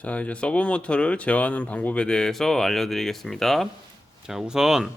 자, 이제 서버 모터를 제어하는 방법에 대해서 알려드리겠습니다. 자, 우선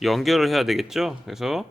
연결을 해야 되겠죠. 그래서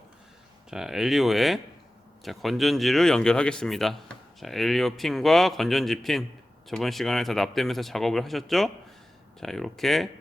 자, LEO에 자, 건전지를 연결하겠습니다. 자, LEO 핀과 건전지 핀 저번 시간에 다 납땜해서 작업을 하셨죠? 자, 이렇게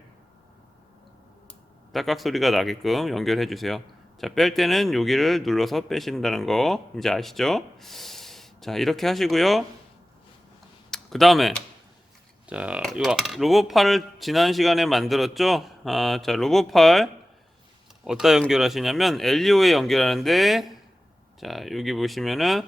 딱딱 소리가 나게끔 연결해 주세요. 자, 뺄 때는 여기를 눌러서 빼신다는 거 이제 아시죠? 자, 이렇게 하시고요. 그 다음에 자, 요 로봇팔을 지난 시간에 만들었죠? 아, 자, 로봇팔 어디다 연결하시냐면 LEO에 연결하는데 자, 여기 보시면은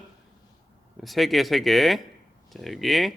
세 개, 세 개. 자, 여기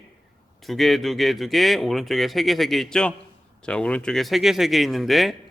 두 개, 두 개, 두 개, 오른쪽에 세 개, 세 개 있죠? 자, 오른쪽에 세 개, 세 개 있는데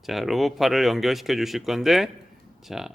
자, 로봇팔을 연결시켜 주실 건데 자,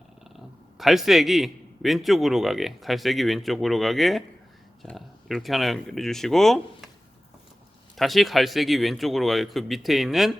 갈색이 왼쪽으로 가게. 갈색이 왼쪽으로 가게. 자, 이렇게 하나 연결해 주시고 다시 갈색이 왼쪽으로 가게 그 밑에 있는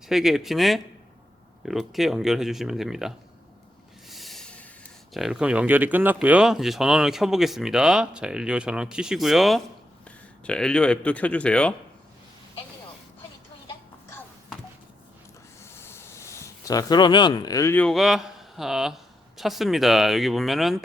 세 개의 핀에 이렇게 연결해 주시면 됩니다. 자, 이렇게 하면 연결이 끝났고요. 이제 전원을 켜 보겠습니다. 자, 엘리오 전원 키시고요. 자, 엘리오 앱도 켜 주세요. 엘리오 허니토이.com 자, 그러면 엘리오가 아, 찼습니다. 여기 보면은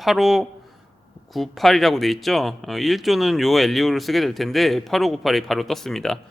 8598이라고 돼 있죠. 어, 1조는 요 엘리오를 쓰게 될 텐데 8598이 바로 떴습니다.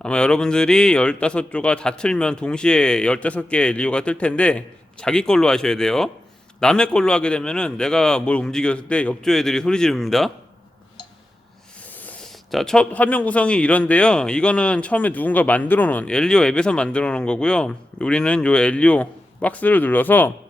아마 여러분들이 15조가 다 틀면 동시에 15개 엘리오가 뜰 텐데 자기 걸로 하셔야 돼요. 남의 걸로 하게 되면은 내가 뭘 움직였을 때 옆조 애들이 소리 지릅니다. 자, 첫 화면 구성이 이런데요. 이거는 처음에 누군가 만들어 놓은 엘리오 앱에서 만들어 놓은 거고요. 우리는 요 엘리오 박스를 눌러서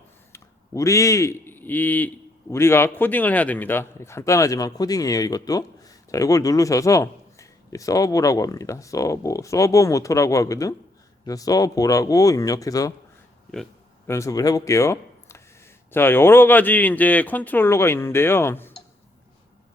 우리 이 우리가 코딩을 해야 됩니다. 간단하지만 코딩이에요, 이것도. 자, 이걸 누르셔서 서버라고 합니다. 서버, 서버 모터라고 하거든. 그래서 서버라고 입력해서 연- 연습을 해볼게요. 자, 여러 가지 이제 컨트롤러가 있는데요.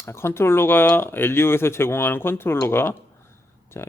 아, 컨트롤러가 엘리오에서 제공하는 컨트롤러가 자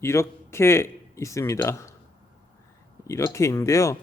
이렇게 있습니다. 이렇게 있는데요.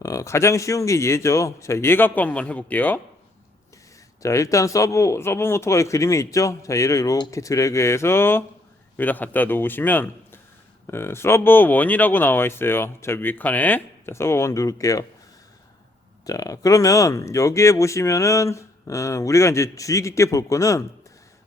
어, 가장 쉬운 게 얘죠. 자, 얘 갖고 한번 해볼게요. 자, 일단 서버 서버 모터가 이 그림에 있죠. 자, 얘를 이렇게 드래그해서 여기다 갖다 놓으시면 어, 서버 1이라고 나와 있어요. 자, 위칸에 자, 서버 1 누를게요. 자, 그러면 여기에 보시면은 어, 우리가 이제 주의 깊게 볼 거는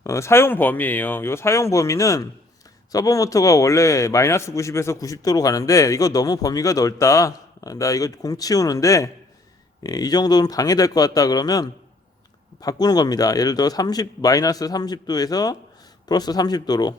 어, 사용 범위예요. 요 사용 범위는 서버 모터가 원래 마이너스 90에서 90도로 가는데 이거 너무 범위가 넓다. 아, 나 이거 공 치우는데 예, 이 정도는 방해될 것 같다 그러면 바꾸는 겁니다. 예를 들어 30 마이너스 30도에서 플러스 30도로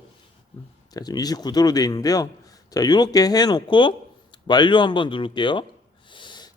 자, 지금 29도로 되어 있는데요. 자, 이렇게 해 놓고 완료 한번 누를게요.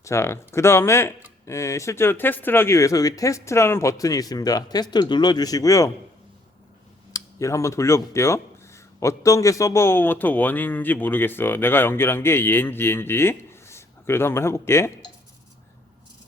자, 그 다음에 실제로 테스트를 하기 위해서 여기 테스트라는 버튼이 있습니다. 테스트를 눌러 주시고요. 얘를 한번 돌려 볼게요. 어떤 게 서버 모터 1인지 모르겠어. 내가 연결한 게 얘인지 얘인지. 그래도 한번 해볼게.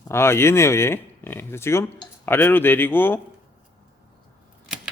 아, 얘네요, 얘. 예, 그래서 지금 아래로 내리고,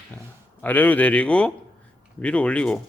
자, 아래로 내리고, 위로 올리고.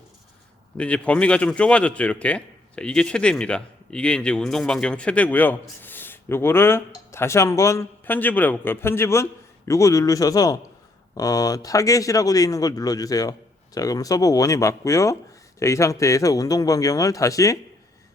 근데 이제 범위가 좀 좁아졌죠, 이렇게. 자, 이게 최대입니다. 이게 이제 운동 반경 최대고요. 요거를 다시 한번 편집을 해볼게요. 편집은 요거 누르셔서 어, 타겟이라고 되어 있는 걸 눌러주세요. 자, 그럼 서버 1이 맞고요. 자, 이 상태에서 운동 반경을 다시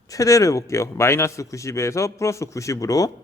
최대로 해볼게요. 마이너스 90에서 플러스 90으로.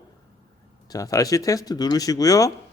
자, 다시 테스트 누르시고요.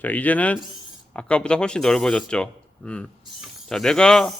자, 이제는 아까보다 훨씬 넓어졌죠. 음. 자, 내가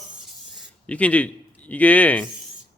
이렇게 이제 이게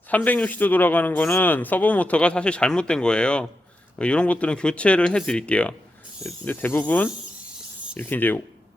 360도 돌아가는 거는 서버 모터가 사실 잘못된 거예요. 이런 것들은 교체를 해 드릴게요. 근데 대부분 이렇게 이제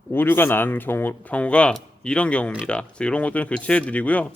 오류가 난 경우, 경우가 이런 경우입니다. 그래서 이런 것들은 교체해 드리고요.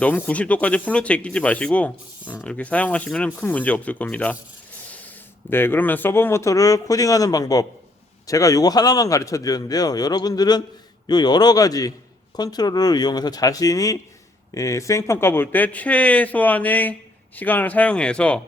너무 90도까지 플로트에 끼지 마시고 음, 이렇게 사용하시면 큰 문제 없을 겁니다. 네, 그러면 서버 모터를 코딩하는 방법 제가 이거 하나만 가르쳐 드렸는데요. 여러분들은 요 여러 가지 컨트롤러를 이용해서 자신이 예, 수행 평가 볼 때 최소한의 시간을 사용해서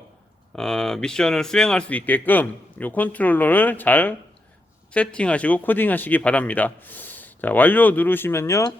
어, 미션을 수행할 수 있게끔 이 컨트롤러를 잘 세팅하시고 코딩하시기 바랍니다. 자, 완료 누르시면요.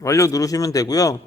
완료 누르시면 되고요.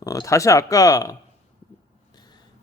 어, 다시 아까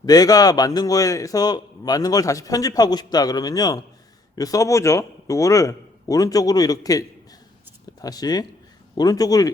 내가 만든 거에서 만든 걸 다시 편집하고 싶다 그러면요. 요 서버죠. 요거를 오른쪽으로 이렇게 다시 오른쪽으로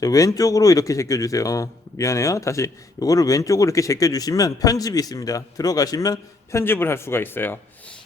자, 왼쪽으로 이렇게 제껴주세요. 미안해요. 다시 요거를 왼쪽으로 이렇게 제껴주시면 편집이 있습니다. 들어가시면 편집을 할 수가 있어요.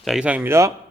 자, 이상입니다.